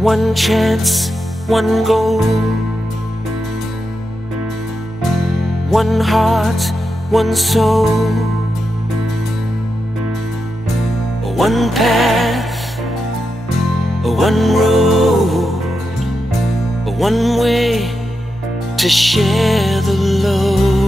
one chance, one goal, one heart, one soul, one path, one road, one way to share the load.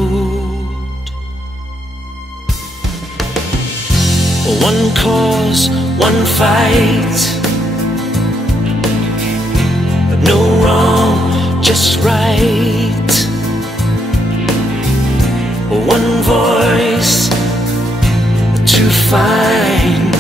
One cause, one fight just right. One voice to find.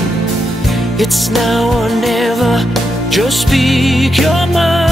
It's now or never. Just speak your mind.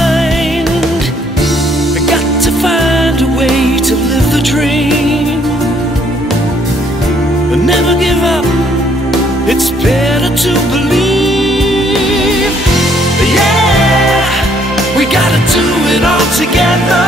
It all together.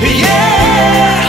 Yeah,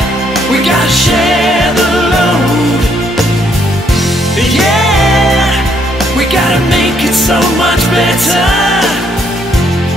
we gotta share the load. Yeah, we gotta make it so much better.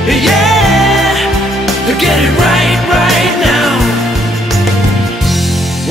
Yeah, to get it right, right now.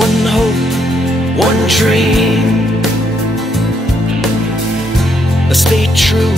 One hope, one dream. Stay true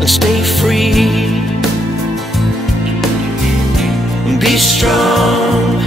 and stay free. Be strong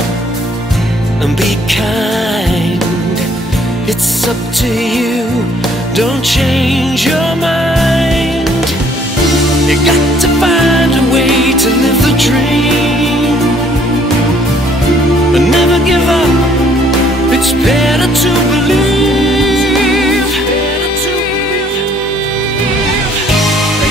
and be kind. It's up to you. Don't change your mind. You got to find a way to live the dream.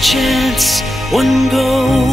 One chance, one goal,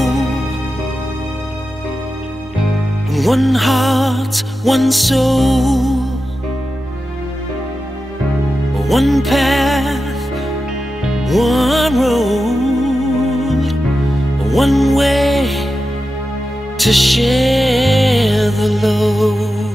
one heart, one soul, one path, one road, one way to share the load.